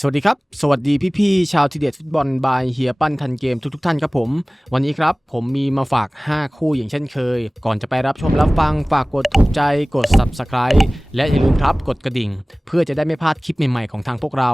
สวัสดีครับ สวัสดีพี่ๆชาวทีเด็ดฟุตบอลบายเฮียปั้นทันเกมทุกๆท่านครับผม วันนี้ครับผมมีมาฝาก 5 คู่อย่างเช่นเคย ก่อนจะไปรับชมรับฟังฝากกดถูกใจกด Subscribe และอย่าลืมครับกดกระดิ่ง เพื่อจะได้ไม่พลาดคลิปใหม่ๆของทางพวกเรา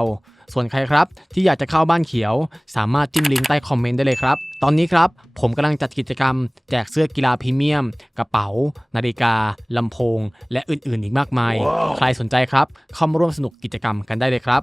ส่วนใครครับ ที่อยากจะเข้าบ้านเขียว สามารถจิ้มลิงก์ใต้คอมเมนต์ได้เลยครับ ตอนนี้ครับ ผมกำลังจัดกิจกรรม แจกเสื้อกีฬาพรีเมียม กระเป๋า นาฬิกาลำโพง และอื่นๆ อีกมากมาย ใครสนใจครับเข้ามาร่วมสนุกกิจกรรมกันได้เลยครับ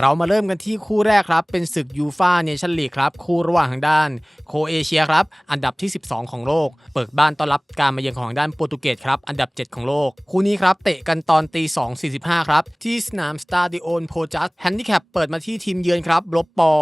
เรามาเริ่มกันที่คู่แรกครับ เป็นศึกยูฟาเนชั่นลีกครับคู่ระหว่างทางด้าน โคเอเชียครับอันดับที่ 12 ของโลก เปิดบ้านต้อนรับการมาเยือนของทางด้านโปรตุเกสครับอันดับ 7 ของโลก คู่นี้ครับเตะกันตอนตี2 45ครับที่สนามสตาดิโอนโพจัสแฮนดิแคปเปิดิดมาที่ทีมเยือนครับลบปอ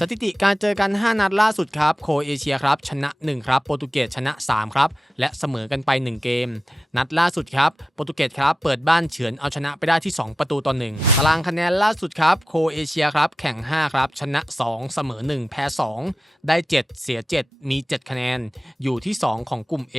สถิติการเจอกัน 5 นัดล่าสุดครับ โคเอเชียครับ ชนะ 1 ครับ โปรตุเกสชนะ 3 ครับ และเสมอกันไป 1 เกม นัดล่าสุดครับ โปรตุเกสครับ เปิดบ้านเฉือนเอาชนะไปได้ที่ 2 ประตูต่อ1ตารางคะแนนล่าสุดครับ โคเอเชียครับ แข่ง 5 ครับ ชนะ 2 เสมอ 1 แพ้ 2 ได้ 7 เสีย 7 มี 7 คะแนน อยู่ที่ 2 ของกลุ่ม A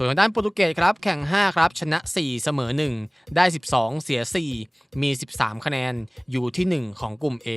ส่วนทางด้านโปรตุเกสครับแข่ง 5 ครับ ชนะ 4 เสมอ 1 ได้ 12 เสีย 4 มี 13 คะแนนอยู่ที่ 1 ของกลุ่ม A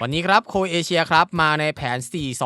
วันนี้ครับโคเอเชียครับมาในแผน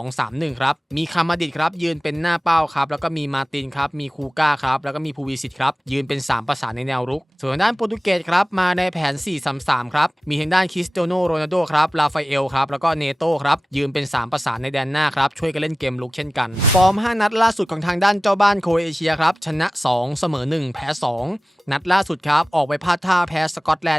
4-2-3-1 ครับ มีคามาดิดครับ ยืนเป็นหน้าเป้าครับ แล้วก็มีมาตินครับ มีคูก้าครับ แล้วก็มีภูวิสิตครับ ยืนเป็น 3 ประสานในแนวรุก ส่วนทางด้านโปรตุเกสครับมาในแผน 4-3-3 ครับ มีทางด้านคริสเตียโนโรนัลโดครับลาฟาเอลครับแล้วก็เนโต้ครับยืนเป็น 3 ประสานในแดนหน้าครับช่วยกันเล่นเกมลุกเช่นกันฟอร์ม 5 นัดล่าสุดของทางด้านเจ้าบ้านโคเอเชียครับชนะ 2 เสมอ 1 แพ้ 2 นัดล่าสุดครับ ออกไปพลาดท่าแพ้สกอตแลน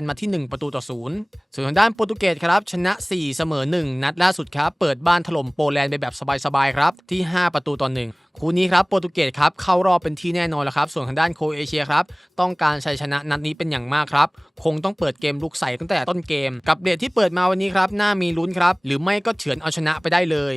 ด์มาที่ 1 ประตูต่อศูนย์ส่วนทางด้านโปรตุเกสครับ ชนะ 4 เสมอ 1 นัดล่าสุดครับ เปิดบ้านถล่มโปแลนด์ไปแบบสบายๆครับ ที่ 5 ประตูต่อ1คู่นี้ครับโปรตุเกสครับเข้ารอบเป็นที่แน่นอนแล้วครับ ส่วนทางด้านโคเอเชียครับต้องการชัยชนะนัดนี้เป็นอย่างมากครับ คงต้องเปิดเกมลุกใส่ตั้งแต่ต้นเกม กับเดทที่เปิดมาวันนี้ครับน่ามีลุ้นครับหรือไม่ก็เฉือนเอาชนะไปได้เลย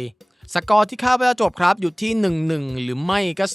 สกอร์ที่คาดว่าจะจบครับอยู่ที่ 1-1 หรือไม่ก็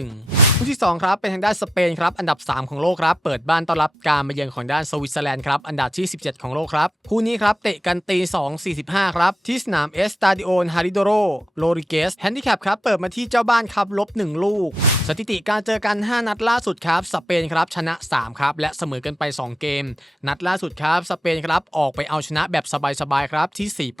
2-1คู่ที่ 2 ครับเป็นทางด้านสเปนครับอันดับ 3 ของโลกครับเปิดบ้านต้อนรับการมาเยือนของด้านสวิตเซอร์แลนด์ครับอันดับที่ 17 ของโลกครับคู่นี้ครับเตะกันตี 2.45 ครับที่สนามเอสตาดิโอนฮาริโดโรโลริเกสแฮนดิแคปครับเปิดมาที่เจ้าบ้านครับลบ 1 ลูก สถิติการเจอกัน 5 นัดล่าสุดครับสเปนครับชนะ 3 ครับและเสมอกันไป 2 เกม นัดล่าสุดครับสเปนครับออกไปเอาชนะแบบสบายๆครับที่ 4 ป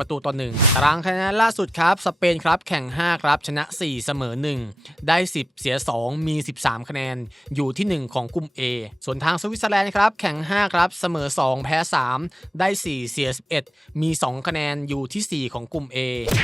ระตูต่อ1ตารางคะแนนล่าสุดครับสเปนครับ แข่ง 5 ครับ ชนะ 4 เสมอ 1 ได้ 10 เสีย 2 มี 13 คะแนน อยู่ที่ 1 ของกลุ่ม A ส่วนทางสวิตเซอร์แลนด์ครับ แข่ง 5 ครับ เสมอ 2 แพ้ 3 ได้ 4 เสีย 11 มี 2 คะแนน อยู่ที่ 4 ของกลุ่ม A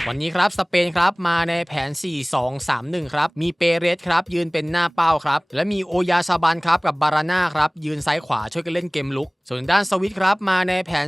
วันนี้ครับ สเปนครับ มาในแผน 4-2-3-1 ครับ มีเปเรสครับ ยืนเป็นหน้าเป้าครับ และมีโอยาซาบันครับ กับบาราน่าครับ ยืนซ้ายขวาช่วยกันเล่นเกมลุกส่วนด้านสวิตครับมาในแผน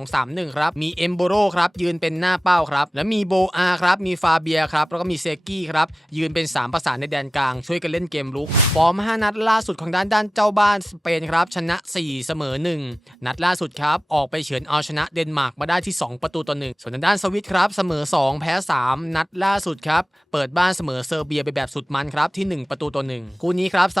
4-2-3-1 ครับ มีเอมโบโรครับยืนเป็นหน้าเป้าครับ และมีโบอาครับ มีฟาเบียครับ แล้วก็มีเซกี้ครับ ยืนเป็น 3 ประสานในแดนกลาง ช่วยกันเล่นเกมลุก ฟอร์ม 5 นัดล่าสุดของด้านด้านเจ้าบ้านสเปนครับ ชนะ 4 เสมอ 1 นัดล่าสุดครับ ออกไปเฉือนเอาชนะเดนมาร์กมาได้ที่ 2 ประตูต่อ1ส่วนด้านสวิตครับเสมอ 2 แพ้ 3 นัดล่าสุดครับเปิดบ้านเสมอเซอร์เบียไปแบบสุดมันครับที่ 1 ประตูต่อ1คู่นี้ครับส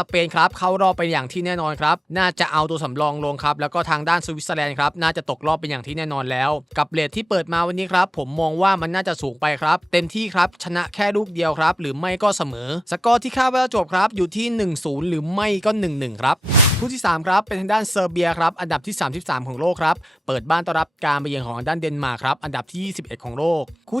เปนครับเข้ารอบไปอย่างที่แน่นอนครับน่าจะเอาตัวสำรองลงครับแล้วก็ทางด้านสวิตเซอร์แลนด์ครับน่าจะตกรอบเป็นอย่างที่แน่นอนแล้ว กับเลทที่เปิดมาวันนี้ครับผมมองว่ามันน่าจะสูงไปครับ เต็มที่ครับชนะแค่ลูกเดียวครับ หรือไม่ก็เสมอ สกอร์ที่คาดว่าจะจบครับอยู่ที่ 1-0 หรือไม่ก็ 1-1 ครับ คู่ที่ 3 ครับ เป็นทางด้านเซอร์เบียครับอันดับที่ 33 ของโลกครับ เปิดบ้านต้อนรับการไปเยือนของทางด้านเดนมาร์กครับอันดับที่ 21 ของโลก คู่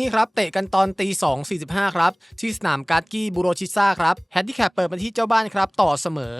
นี้ครับเตะกันตอนตี2 45 ครับ ที่สนามการ์กี้บูโรชิซ่าครับแฮนดิแคปเปิดมาที่เจ้าบ้านครับต่อเสมอ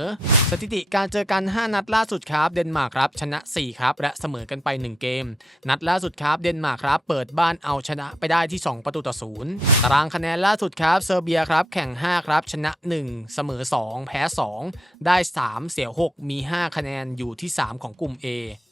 สถิติการเจอกัน 5 นัดล่าสุดครับเดนมาร์กครับชนะ 4 ครับ และเสมอกันไป 1 เกม นัดล่าสุดครับเดนมาร์กครับเปิดบ้านเอาชนะไปได้ที่ 2 ประตูต่อ0ตารางคะแนนล่าสุดครับเซอร์เบียครับแข่ง 5 ครับชนะ 1 เสมอ 2 แพ้ 2 ได้ 3 เสีย 6มี 5 คะแนนอยู่ที่ 3 ของกลุ่ม A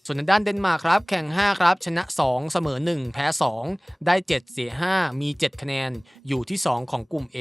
ส่วนด้านเดนมาร์กครับ แข่ง 5 ครับ ชนะ 2 เสมอ 1 แพ้ 2 ได้ 7 เสีย 5 มี 7 คะแนนอยู่ที่ 2 ของกลุ่ม A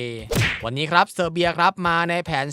วันนี้ครับเซอร์เบียครับมาในแผน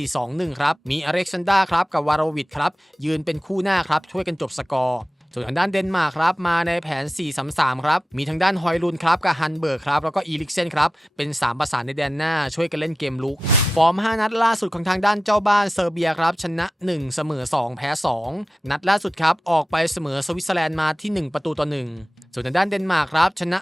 3-4-2-1 ครับ มีอเล็กซานดาครับกับวารวิดครับยืนเป็นคู่หน้าครับช่วยกันจบสกอร์ ส่วนทางด้านเดนมาร์กครับมาในแผน 4-3-3 ครับ มีทางด้านฮอยลุนครับกับฮันเบิร์กครับ แล้วก็อีลิกเซนครับ เป็น 3 ประสานในแดนหน้าช่วยกันเล่นเกมลุก ฟอร์ม 5 นัดล่าสุดของทางด้านเจ้าบ้านเซอร์เบียครับ ชนะ 1 เสมอ 2 แพ้ 2 นัดล่าสุดครับออกไปเสมอสวิตเซอร์แลนด์มาที่ 1 ประตูต่อ 1 ส่วนทางด้านเดนมาร์กครับ ชนะ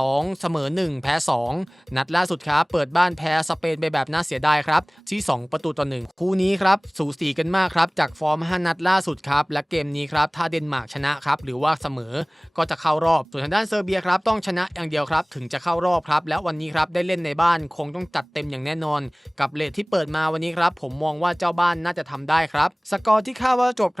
2 เสมอ 1 แพ้ 2 นัดล่าสุดครับ เปิดบ้านแพ้สเปนไปแบบน่าเสียดายครับ ที่ 2 ประตูต่อ 1 คู่นี้ครับ สูสีกันมากครับ จากฟอร์ม 5 นัดล่าสุดครับ และเกมนี้ครับ ถ้าเดนมาร์กชนะครับ หรือว่าเสมอก็จะเข้ารอบ ส่วนทางด้านเซอร์เบียครับ ต้องชนะอย่างเดียวครับ ถึงจะเข้ารอบครับ แล้ววันนี้ครับ ได้เล่นในบ้าน คงต้องจัดเต็มอย่างแน่นอน กับเลทที่เปิดมาวันนี้ครับ ผมมองว่าเจ้าบ้านน่าจะทำได้ครับ สกอร์ที่คาดว่าจบค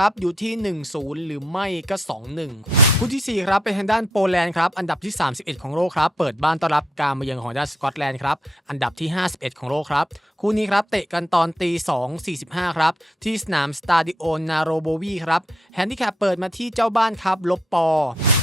รับ อยู่ที่ 1-0 หรือไม่ก็ 2-1 คู่ทีสี่4 ครับ เป็นทางด้านโปแลนด์ครับอันดับที่ 31 ของโลกครับเปิดบ้านต้อนรับการมาเยือนของด้านสกอตแลนด์ครับอันดับที่ 51 ของโลกครับคู่นี้ครับเตะกันตอนตี2.45 ครับ ที่สนามสตาดิโอนาโรโบวีครับแฮนดิแคปเปิดมาที่เจ้าบ้านครับลบปอ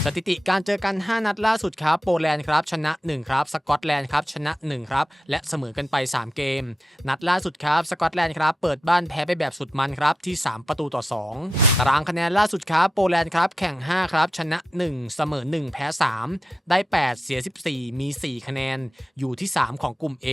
สถิติการเจอกัน 5 นัดล่าสุดครับโปแลนด์ครับชนะ 1 ครับ สกอตแลนด์ครับชนะ 1 ครับ และเสมอกันไป 3 เกม นัดล่าสุดครับสกอตแลนด์ครับเปิดบ้านแพ้ไปแบบสุดมันครับที่ 3 ประตูต่อ 2 ตารางคะแนนล่าสุดครับโปแลนด์ครับแข่ง 5 ครับ ชนะ 1 เสมอ 1 แพ้ 3 ได้ 8 เสีย 14 มี 4 คะแนน อยู่ที่ 3 ของกลุ่ม A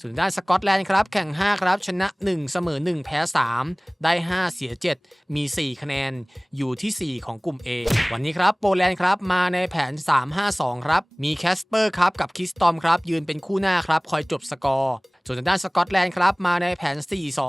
ส่วนด้านสกอตแลนด์ครับ แข่ง 5 ครับ ชนะ 1 เสมอ 1 แพ้ 3 ได้ 5 เสีย 7 มี 4 คะแนนอยู่ที่ 4 ของกลุ่ม A วันนี้ครับโปแลนด์ครับ มาในแผน 3-5-2 ครับ มีแคสเปอร์ครับ กับคิสตอมครับ ยืนเป็นคู่หน้าครับ คอยจบสกอร์ ส่วนทางด้านสกอตแลนด์ครับมาในแผน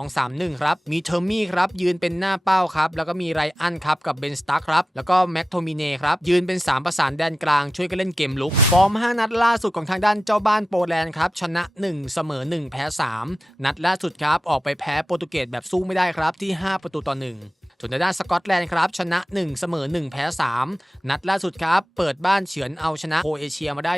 4-2-3-1 ครับ มีเทอร์มี่ครับยืนเป็นหน้าเป้าครับ แล้วก็มีไรอันครับกับเบนสตาร์ครับ แล้วก็แม็กโทมิเน่ครับ ยืนเป็น 3 ประสานแดนกลางช่วยกันเล่นเกมลุก ฟอร์ม 5 นัดล่าสุดของทางด้านเจ้าบ้านโปแลนด์ครับ ชนะ 1 เสมอ 1 แพ้ 3 นัดล่าสุดครับ ออกไปแพ้โปรตุเกสแบบสู้ไม่ได้ครับที่ 5 ประตูต่อ 1 ส่วนทางด้านสกอตแลนด์ครับชนะ 1 เสมอ 1 แพ้ 3 นัดล่าสุดครับ เปิดบ้านเฉือนเอาชนะโคเอเชียมาได้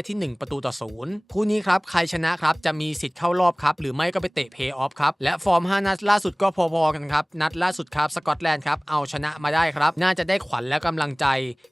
ที่ 1 ประตูต่อศูนย์คู่นี้ครับ ใครชนะครับ จะมีสิทธิ์เข้ารอบครับ หรือไม่ก็ไปเตะเพย์ออฟครับ และฟอร์ม 5 นัดล่าสุดก็พอๆกันครับ นัดล่าสุดครับสกอตแลนด์ครับเอาชนะมาได้ครับ น่าจะได้ขวัญและกำลังใจ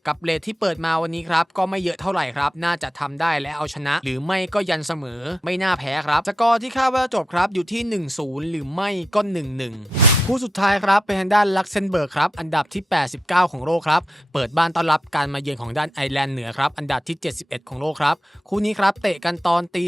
กับเลทที่เปิดมาวันนี้ครับก็ไม่เยอะเท่าไหร่ครับ น่าจะทำได้และเอาชนะ หรือไม่ก็ยันเสมอ ไม่น่าแพ้ครับสกอร์ที่คาดว่าจบครับอยู่ที่ 1-0 หรือไม่ก็ 1-1 คู่สุดท้ายครับเป็นทางด้านลักเซนเบิร์กครับอันดับที่ 89 ของโลกครับเปิดบ้านต้อนรับการมาเยือนของด้านไอร์แลนด์เหนือครับอันดับที่ 71 ของโลกครับคู่นี้ครับเตะกันตอนตี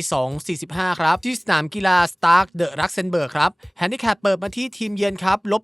2.45ครับที่สนามกีฬาสตาร์กเดอะลักเซนเบิร์กครับแฮนดิแคปเปิดมาที่ทีมเยือนครับลบ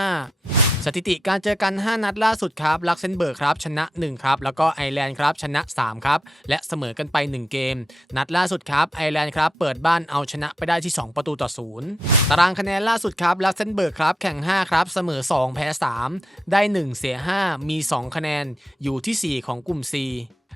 0.5 สถิติการเจอกัน 5 นัดล่าสุดครับลักเซนเบิร์กครับชนะ 1 ครับ แล้วก็ไอร์แลนด์ครับชนะ 3 ครับ และเสมอกันไป 1 เกม นัดล่าสุดครับไอร์แลนด์ครับเปิดบ้านเอาชนะไปได้ที่ 2 ประตูต่อ0ตารางคะแนนล่าสุดครับลักเซนเบิร์กครับแข่ง 5 ครับ เสมอ 2 แพ้ 3 ได้ 1 เสีย 5 มี 2 คะแนนอยู่ที่ 4 ของกลุ่ม C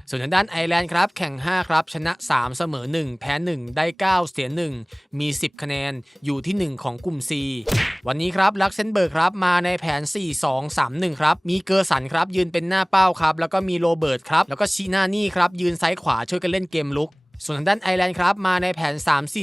ส่วนทางด้านไอร์แลนด์ครับ แข่ง 5 ครับ ชนะ 3 เสมอ 1 แพ้ 1 ได้ 9 เสีย 1 มี 10 คะแนนอยู่ที่ 1 ของกลุ่ม C วันนี้ครับลักเซนเบิร์กครับ มาในแผน 4-2-3-1 ครับ มีเกอร์สันครับ ยืนเป็นหน้าเป้าครับ แล้วก็มีโรเบิร์ตครับแล้วก็ชีนานี่ครับยืนซ้ายขวาช่วยกันเล่นเกมลุก ส่วนทางด้านไอร์แลนด์ครับมาในแผน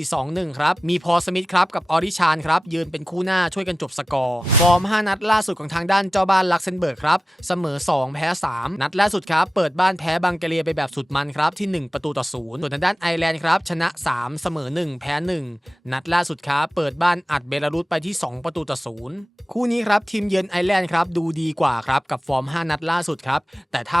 3-4-2-1 ครับ มีพอสมิธครับกับออริชานครับ ยืนเป็นคู่หน้าช่วยกันจบสกอร์ ฟอร์ม 5 นัดล่าสุดของทางด้านเจ้าบ้านลักเซนเบิร์กครับ เสมอ 2 แพ้ 3 นัดล่าสุดครับ เปิดบ้านแพ้บังเกเรียไปแบบสุดมันครับ ที่ 1 ประตูต่อศูนย์ส่วนทางด้านไอร์แลนด์ครับชนะ 3 เสมอ 1 แพ้ 1 นัดล่าสุดครับเปิดบ้านอัดเบลารุสไปที่ 2 ประตูต่อศูนย์คู่นี้ครับทีมเยือนไอร์แลนด์ครับดูดีกว่าครับกับฟอร์ม 5 นัดล่าสุดครับแต่ถ้า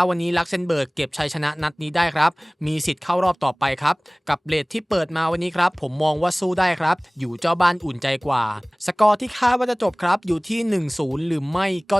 วันนี้ลักเซนเบิร์กเก็บชัยชนะนัดนี้ได้ครับมีสิทธิ์เข้ารอบต่อไปครับ กับเลทที่เปิดมาวันนี้ครับ ผมมองว่าสู้ได้ครับ อยู่เจ้าบ้านอุ่นใจกว่า สกอร์ที่คาดว่าจะจบครับอยู่ที่ 1-0 หรือไม่ก็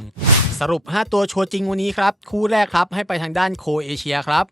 1-1 สรุป 5 ตัวชัวร์จริงวันนี้ครับ คู่แรกครับให้ไปทางด้านโคเอเชียครับ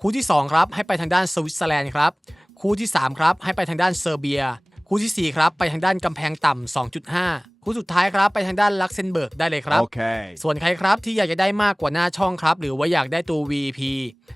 คู่ที่ 2 ครับให้ไปทางด้านสวิตเซอร์แลนด์ครับคู่ที่ 3 ครับให้ไปทางด้านเซอร์เบีย คู่ทีสี่ 4 ครับ ไปทางด้านกำแพงต่ำ2.5 คู่สุดท้ายครับไปทางด้านลักเซนเบิร์กได้เลยครับ Okay. ส่วนใครครับที่อยากจะได้มากกว่าหน้าช่องครับ หรือว่าอยากได้ตัว VP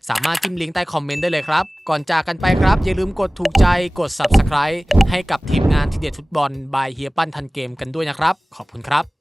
สามารถจิ้มลิงก์ใต้คอมเมนต์ได้เลยครับ ก่อนจากกันไปครับ อย่าลืมกดถูกใจกด Subscribe ให้กับทีมงานทีเด็ดฟุตบอลบายเฮียปั้นทันเกมกันด้วยนะครับ ขอบคุณครับ